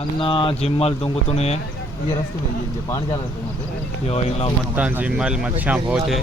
అన్న జిమ్మలు దుంకుతున్నాయి ये रस्ते में ये जो पानी जा रहा है वहाँ पे ఇగో ఇలా మొత్తం జిమ్మలు మధ్య పోతే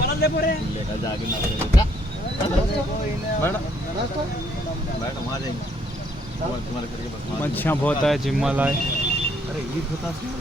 लेकर जाके ना करेगा बैठ बैठ वहाँ जाएंगे तुम्हारे तुम्हारे करके बस वहाँ మధ్య పోతాయి జిమ్మలు अरे ये होता है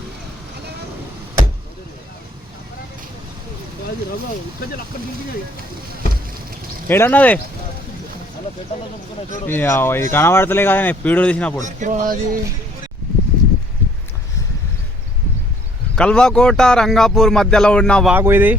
ఏడన్నది ఇది కనబడతలే కదా నేను పీడు తీసినప్పుడు కల్వాకోట రంగాపూర్ మధ్యలో ఉన్న వాగు ఇది.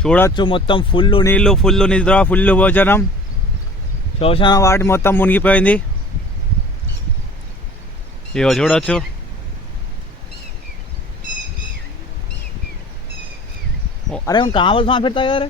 చూడొచ్చు మొత్తం ఫుల్ నీళ్ళు ఫుల్ నిద్ర ఫుల్ భోజనం. శోషణ వాటి మొత్తం మునిగిపోయింది. ఇగో చూడొచ్చు. ఓ, అరే కావాలి పెడతా కదా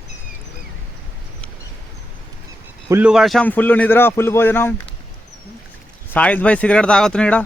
ఫుల్ వర్షం ఫుల్ నిద్ర ఫుల్ భోజనం. సాయిద్ భాయ్ సిగరెట్ తాగుతున్నాడా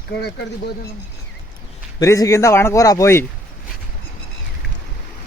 ఇక్కడ ఎక్కడిది భోజనం? బ్రిడ్జ్ కింద వణకోరా పోయి.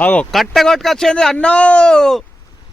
అగో కట్టె కొట్టుకొచ్చింది అన్నో!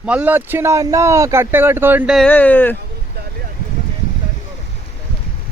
మళ్ళీ వచ్చిన అన్న కట్టె కట్టుకుంటే.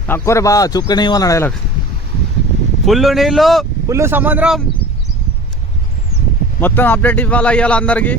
తక్కువ బా చుక్కని అన్నాడు డైలాగ్ ఫుల్ నీళ్ళు ఫుల్ సముద్రం. మొత్తం అప్డేట్ ఇవ్వాలి అయ్యాలి అందరికీ?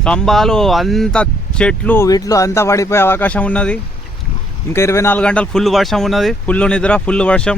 స్తంభాలు అంత చెట్లు వీట్లు అంతా పడిపోయే అవకాశం ఉన్నది. ఇంకా ఇరవై నాలుగు గంటలు ఫుల్ వర్షం ఉన్నది. ఫుల్ నిద్ర ఫుల్ వర్షం.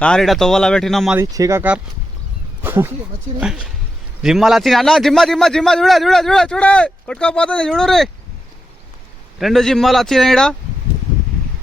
కార్ ఇడ తొవ్వల పెట్టినాం మాది చీకా కార్. జిమ్మలు వచ్చినాయి. అన్న జిమ్మ జిమ్మ జిమ్మ చూడ చూడ చూడ చూడ. కొట్టుకోపోతుంది చూడు రే. రెండు జిమ్మలు వచ్చినాయి ఇడ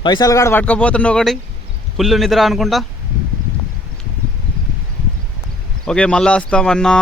పైసలు కాడ పట్టుకోపోతుండే ఒకటి. ఫుల్ నిద్ర అనుకుంటా. ఓకే మళ్ళా వస్తామన్నా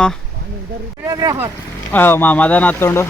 ఆ, మా మదన్ అత్తుండు.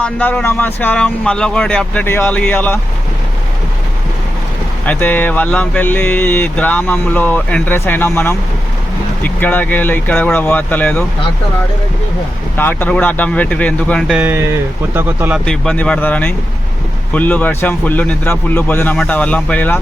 అందరూ నమస్కారం. మళ్ళీ ఒకటి అప్డేట్ ఇవ్వాలి ఇవాళ అయితే వల్లంపల్లి గ్రామంలో ఎంట్రెస్ అయినాం మనం. ఇక్కడకి వెళ్ళి ఇక్కడ కూడా పోతలేదు. డాక్టర్ కూడా అడ్డం పెట్టిరు ఎందుకంటే కొత్త కొత్త వాళ్ళతో ఇబ్బంది పడతారని. ఫుల్ వర్షం ఫుల్ నిద్ర ఫుల్ భోజనం అంట వల్లంపల్లిలా.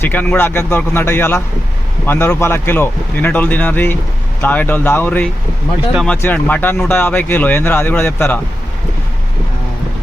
చికెన్ కూడా అగ్గకు దొరుకుతుందట ఇవాళ వంద రూపాయల కిలో. తినేటోళ్ళు తినరి తాగేటోళ్ళు తాగుర్రి? ఇష్టం వచ్చినట్టు. మటన్ నూట యాభై కిలో. ఏంద్రా అది కూడా చెప్తారా?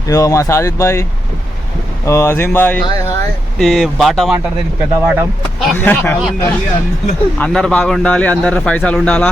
ఇగో మా సాజిద్ భాయ్ ఓ అజీం భాయ్ ఈ బాటం అంటారు దీనికి పెద్ద బాటం. అందరు బాగుండాలి అందరు పైసలు ఉండాలా?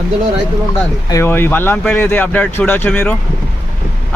అందులో రైతులు ఉండాలి. అయ్యో ఈ వల్లంపల్లి ఇది అప్డేట్ చూడొచ్చు మీరు.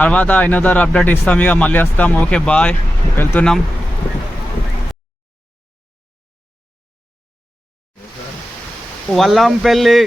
తర్వాత ఇన్నదర్ అప్డేట్ ఇస్తాం ఇక మళ్ళీ వస్తాం. Okay bye. వెళ్తున్నాం. వల్లంపల్లి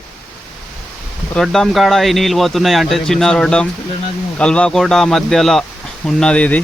రొడ్డం కాడ ఈ నీళ్ళు పోతున్నాయి అంటే చిన్న రొడ్డం. కల్వాకోట మధ్యలో ఉన్నది ఇది.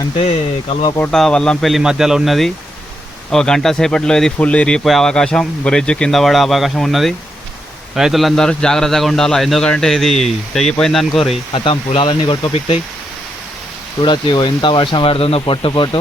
అంటే కల్వాకోట వల్లంపల్లి మధ్యలో ఉన్నది. ఒక గంట సేపట్లో ఇది ఫుల్ ఇరిగిపోయే అవకాశం బ్రిడ్జ్ కింద పడే అవకాశం ఉన్నది. రైతులందరూ జాగ్రత్తగా ఉండాలి? ఎందుకంటే ఇది తెగిపోయింది అనుకోరి అతం పొలాలన్నీ కొట్టుకోపిక్తాయి చూడొచ్చు ఎంత వర్షం పడుతుందో పొట్టు పొట్టు.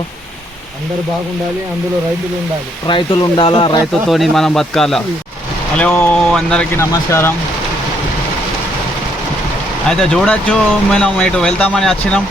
అందరు బాగుండాలి అందులో రైతులు ఉండాలి. రైతులు ఉండాలా? రైతుతోని మనం బతకాల? హలో అందరికీ నమస్కారం. అయితే చూడొచ్చు మనం ఇటు వెళ్తామని వచ్చినాం.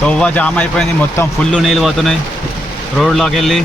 తొవ్వ జామ్ అయిపోయింది మొత్తం ఫుల్ నీళ్ళు పోతున్నాయి. రోడ్లోకి వెళ్ళి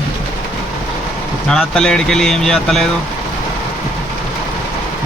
నడత్తలేడికి వెళ్ళి ఏం చేస్తలేదు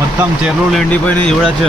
మొత్తం చెరువులు ఎండిపోయినాయి చూడొచ్చు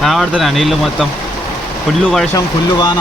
కనబడుతున్నాయి నీళ్ళు మొత్తం? ఫుల్ వర్షం ఫుల్ వాన.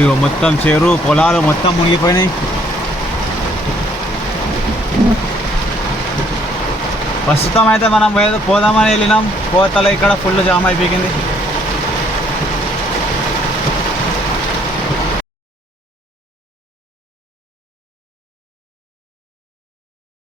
ఇగో మొత్తం చెరువు పొలాలు మొత్తం మునిగిపోయినాయి. ప్రస్తుతం అయితే మనం పోదామని వెళ్ళినాం. కోతలో ఇక్కడ ఫుల్ జామ్ అయిపోయింది.